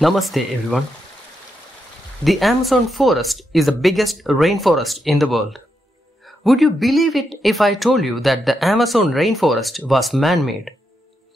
Namaste everyone. The Amazon forest is the biggest rainforest in the world. Would you believe it if I told you that the Amazon rainforest was man-made?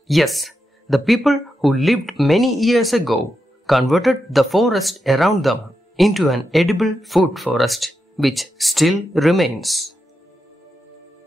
Yes, the people who lived many years ago converted the forest around them into an edible food forest which still remains.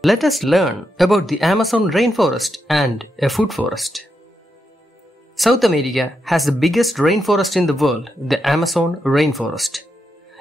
Let us learn about the Amazon rainforest and a food forest. South America has the biggest rainforest in the world, the Amazon rainforest.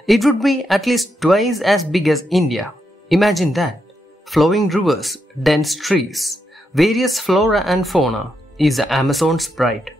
It would be at least twice as big as India. Imagine that. Flowing rivers, dense trees, various flora and fauna is the Amazon's pride.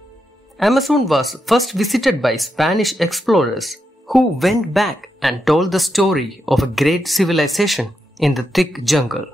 Amazon was first visited by Spanish explorers who went back and told the story of a great civilization in the thick jungle,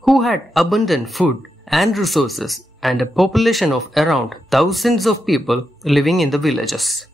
who had abundant food and resources and a population of around thousands of people living in the villages.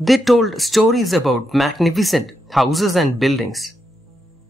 They told stories about magnificent houses and buildings.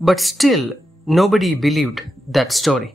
But still, nobody believed that story.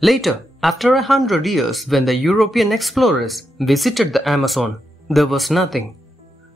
Later, after a hundred years, when the European explorers visited the Amazon, there was nothing.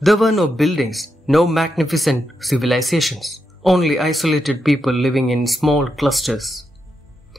There were no buildings, no magnificent civilizations, only isolated people living in small clusters.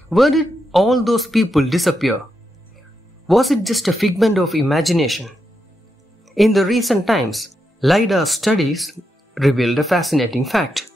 Where did all those people disappear? Was it just a figment of imagination? In the recent times, LIDAR studies revealed a fascinating fact.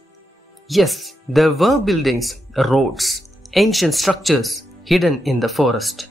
Yes, there were buildings, roads, ancient structures hidden in the forest.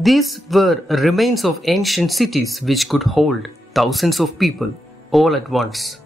These were remains of ancient cities which could hold thousands of people all at once.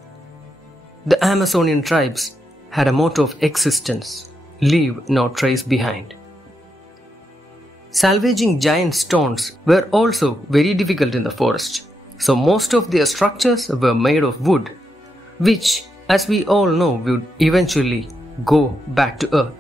The Amazonian tribes had a motto of existence leave no trace behind. Salvaging giant stones were also very difficult in the forest, so most of their structures were made of wood, which, as we all know, would eventually go back to earth.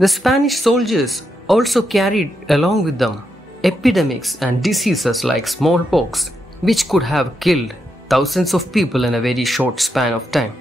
The Spanish soldiers also carried along with them epidemics and diseases like smallpox, which could have killed thousands of people in a very short span of time.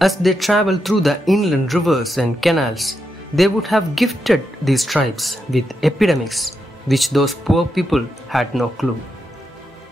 As they traveled through the inland rivers and canals, they would have gifted these tribes with epidemics which those poor people had no clue.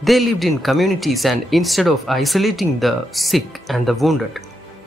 They lived in communities and instead of isolating the sick and the wounded,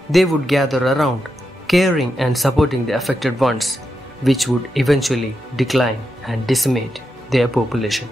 they would gather around, caring and supporting the affected ones, which would eventually decline and decimate their population.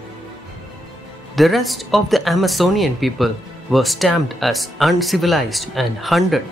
The rest of the Amazonian people were stamped as uncivilized and hunted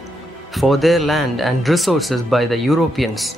for their land and resources by the Europeans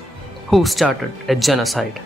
who started a genocide.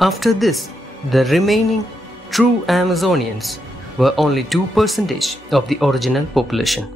After this, the remaining true Amazonians were only 2% of the original population.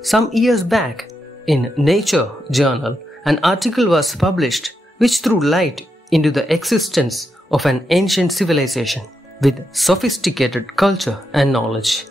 Some years back, in Nature journal, an article was published which threw light into the existence of an ancient civilization with sophisticated culture and knowledge.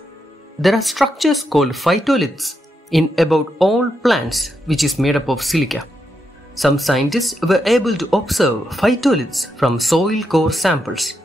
There are structures called phytoliths in about all plants which is made up of silica. Some scientists were able to observe phytoliths from soil core samples,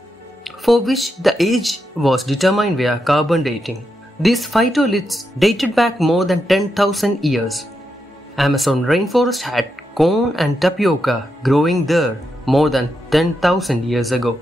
for which the age was determined via carbon dating. These phytoliths dated back more than 10,000 years. Amazon rainforest had corn and tapioca growing there more than 10,000 years ago.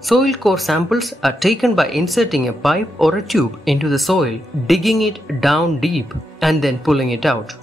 Soil core samples are taken by inserting a pipe or a tube into the soil, digging it down deep, and then pulling it out.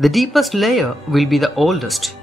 The deepest layer will be the oldest,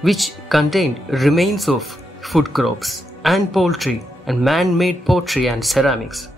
which contained remains of food crops and poultry and man made pottery and ceramics.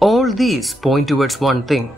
All these point towards one thing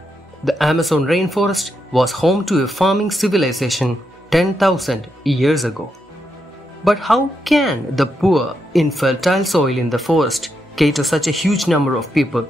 the Amazon rainforest was home to a farming civilization 10,000 years ago. But how can the poor, infertile soil in the forest cater such a huge number of people?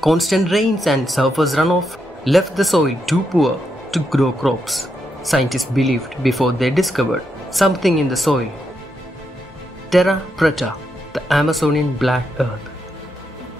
Constant rains and surface runoff left the soil too poor to grow crops. Scientists believed before they discovered something in the soil. Terra preta, the Amazonian black earth.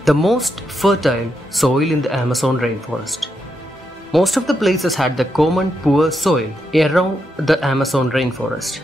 The most fertile soil in the Amazon rainforest. Most of the places had the common poor soil around the Amazon rainforest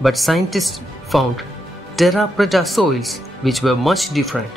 but scientists found terra preta soils which were much different.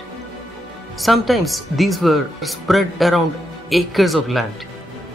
Sometimes these were spread around acres of land.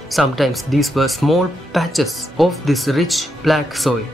Sometimes these were small patches of this rich black soil.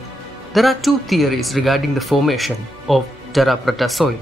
There are two theories regarding the formation of terra preta soil.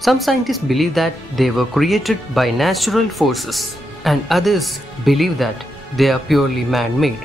Some scientists believe that they were created by natural forces, and others believe that they are purely man made.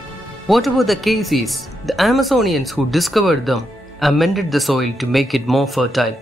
Whatever the case is, the Amazonians who discovered them amended the soil to make it more fertile.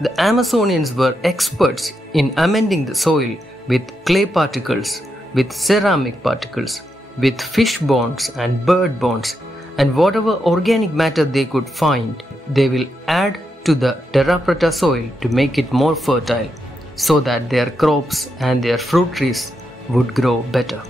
The Amazonians were experts in amending the soil with clay particles, with ceramic particles, with fish bones and bird bones, and whatever organic matter they could find, they will add to the terra preta soil to make it more fertile so that their crops and their fruit trees would grow better.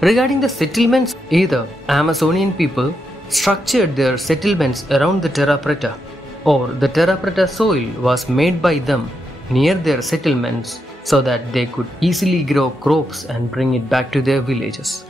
Regarding the settlements, either Amazonian people structured their settlements around the terra preta or the terra preta soil was made by them near their settlements so that they could easily grow crops and bring it back to their villages.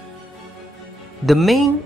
The main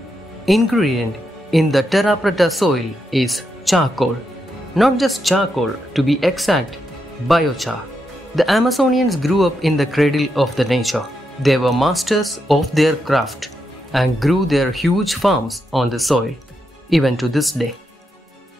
ingredient in the terra preta soil is charcoal. Not just charcoal, to be exact, biochar. The Amazonians grew up in the cradle of the nature. They were masters of their craft and grew their huge farms on the soil, even to this day.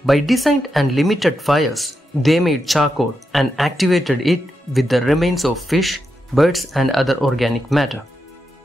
By designed and limited fires, they made charcoal and activated it with the remains of fish, birds, and other organic matter.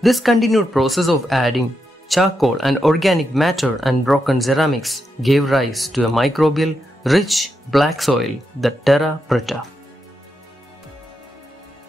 This continued process of adding charcoal and organic matter and broken ceramics gave rise to a microbial, rich black soil, the terra preta.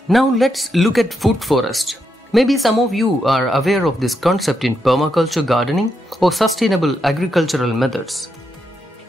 Now let's look at food forest. Maybe some of you are aware of this concept in permaculture gardening or sustainable agricultural methods.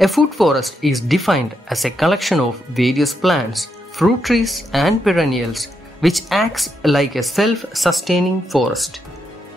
A food forest is defined as a collection of various plants, fruit trees, and perennials which acts like a self-sustaining forest.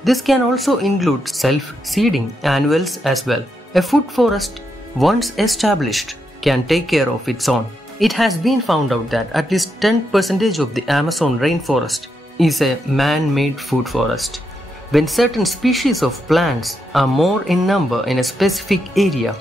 This can also include self-seeding annuals as well. A food forest, once established, can take care of its own. It has been found out that at least 10% of the Amazon rainforest is a man-made food forest. When certain species of plants are more in number in a specific area,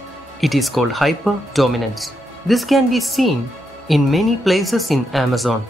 it is called hyperdominance. This can be seen in many places in Amazon,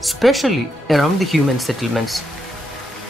especially around the human settlements.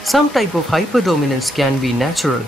Some type of hyperdominance can be natural,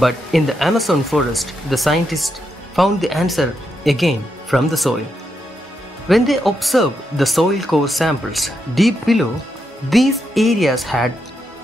but in the Amazon forest, the scientists found the answer again from the soil. When they observed the soil core samples deep below these areas had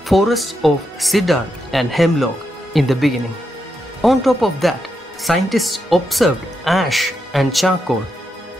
forests of cedar and hemlock in the beginning. On top of that, scientists observed ash and charcoal,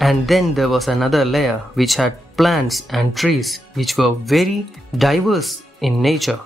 and then there was another layer which had plants and trees which were very diverse in nature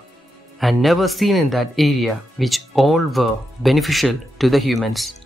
and never seen in that area, which all were beneficial to the humans.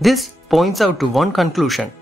This points out to one conclusion.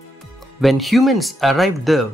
When humans arrived there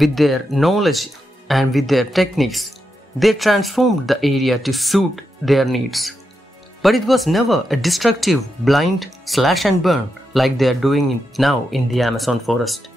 with their knowledge and with their techniques, they transformed the area to suit their needs. But it was never a destructive, blind slash and burn like they are doing now in the Amazon forest.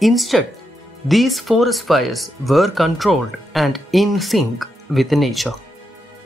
Instead, these forest fires were controlled and in sync with nature.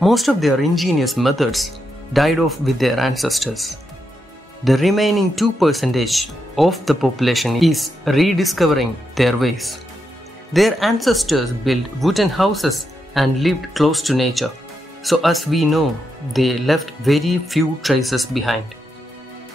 Most of their ingenious methods died off with their ancestors. The remaining 2% of the population is rediscovering their ways. Their ancestors built wooden houses and lived close to nature, so as we know, they left very few traces behind.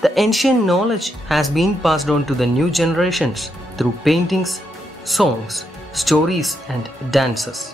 The ancient knowledge has been passed on to the new generations through paintings, songs, stories, and dances.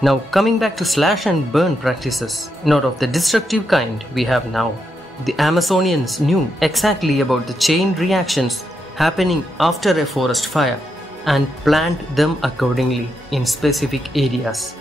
Now, coming back to slash and burn practices, not of the destructive kind we have now. The Amazonians knew exactly about the chain reactions happening after a forest fire and plant them accordingly in specific areas.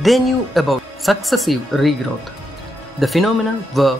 They knew about successive regrowth. The phenomena were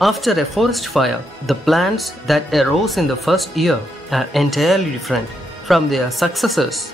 after a forest fire, the plants that arose in the first year are entirely different from their successors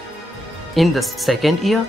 in the second year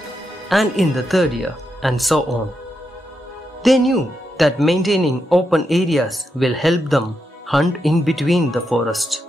and in the third year, and so on. They knew that maintaining open areas will help them hunt in between the forest.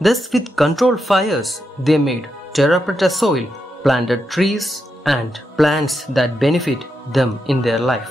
Thus, with controlled fires, they made terra preta soil, planted trees, and plants that benefit them in their life.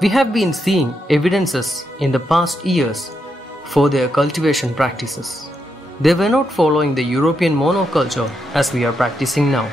We have been seeing evidences in the past years for their cultivation practices. They were not following the European monoculture as we are practicing now.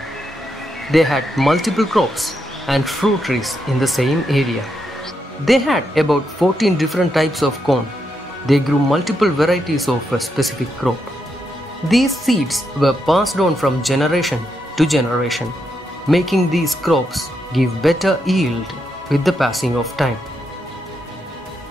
They had multiple crops and fruit trees in the same area. They had about 14 different types of corn. They grew multiple varieties of a specific crop. These seeds were passed on from generation to generation, making these crops give better yield with the passing of time.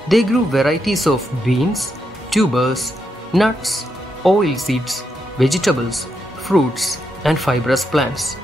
They grew varieties of beans, tubers, nuts, oil seeds, vegetables, fruits, and fibrous plants.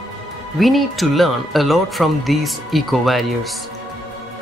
We need to learn a lot from these eco warriors.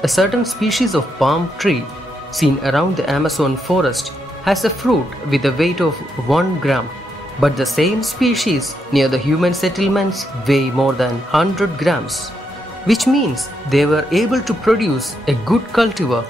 A certain species of palm tree seen around the Amazon forest has a fruit with a weight of 1 gram, but the same species near the human settlements weigh more than 100 grams, which means they were able to produce a good cultivar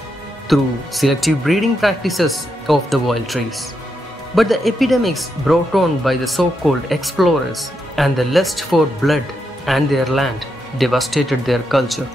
through selective breeding practices of the wild trees. But the epidemics brought on by the so called explorers and the lust for blood and their land devastated their culture.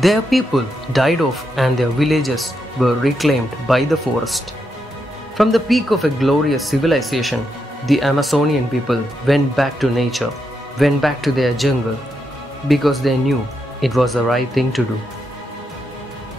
Their people died off and their villages were reclaimed by the forest. From the peak of a glorious civilization, the Amazonian people went back to nature, went back to their jungle, because they knew it was the right thing to do.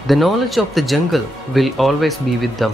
The knowledge of the jungle will always be with them,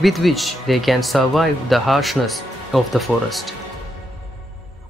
with which they can survive the harshness of the forest.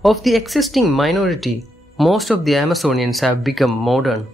Of the existing minority, most of the Amazonians have become modern.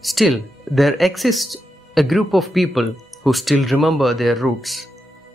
Still, there exists a group of people who still remember their roots.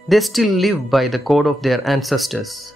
They still live by the code of their ancestors.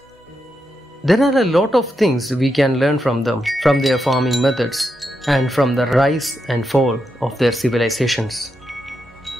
There are a lot of things we can learn from them, from their farming methods, and from the rise and fall of their civilizations.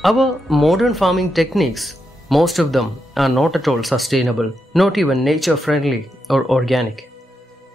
Our modern farming techniques, most of them are not at all sustainable, not even nature friendly or organic.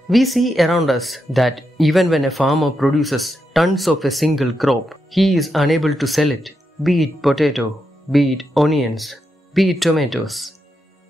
We see around us that even when a farmer produces tons of a single crop, he is unable to sell it, be it potato, be it onions, be it tomatoes.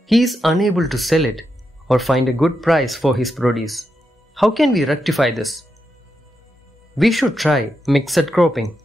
He is unable to sell it or find a good price for his produce. How can we rectify this? We should try mixed cropping,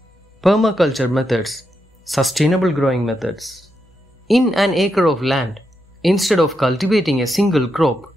permaculture methods, Sustainable growing methods. In an acre of land, instead of cultivating a single crop,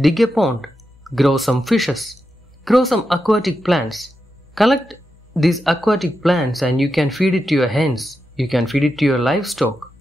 dig a pond, grow some fishes, grow some aquatic plants. Collect these aquatic plants and you can feed it to your hens, you can feed it to your livestock.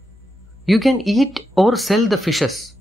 You can eat or sell the fishes.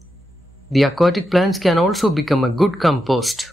The aquatic plants can also become a good compost.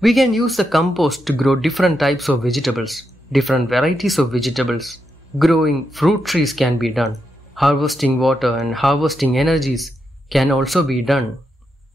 We can use the compost to grow different types of vegetables, different varieties of vegetables, Growing fruit trees can be done. Harvesting water and harvesting energies can also be done.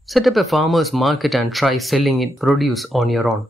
Set up a farmer's market and try selling it produce on your own.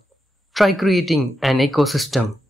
Try creating an ecosystem.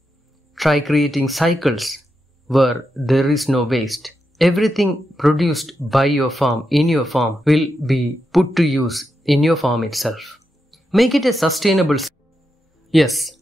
Try creating cycles where there is no waste. Everything produced by your farm in your farm will be put to use in your farm itself. Make it a sustainable. Yes,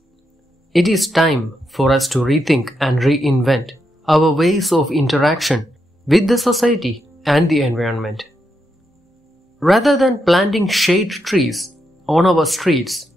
it is time for us to rethink and reinvent our ways of interaction with the society and the environment. Rather than planting shade trees on our streets,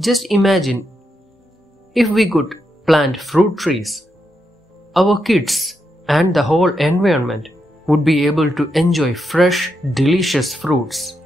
just imagine if we could plant fruit trees. Our kids and the whole environment would be able to enjoy fresh, delicious fruits,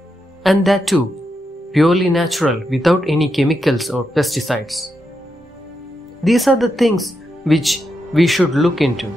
and that too purely natural without any chemicals or pesticides. These are the things which we should look into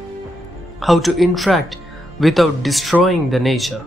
how to interact without destroying the nature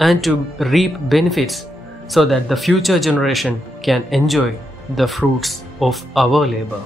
and to reap benefits so that the future generation can enjoy the fruits of our labor.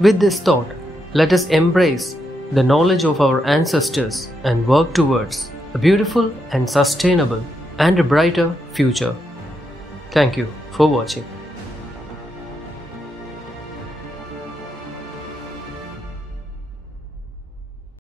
With this thought, let us embrace the knowledge of our ancestors and work towards a beautiful and sustainable and a brighter future. Thank you for watching.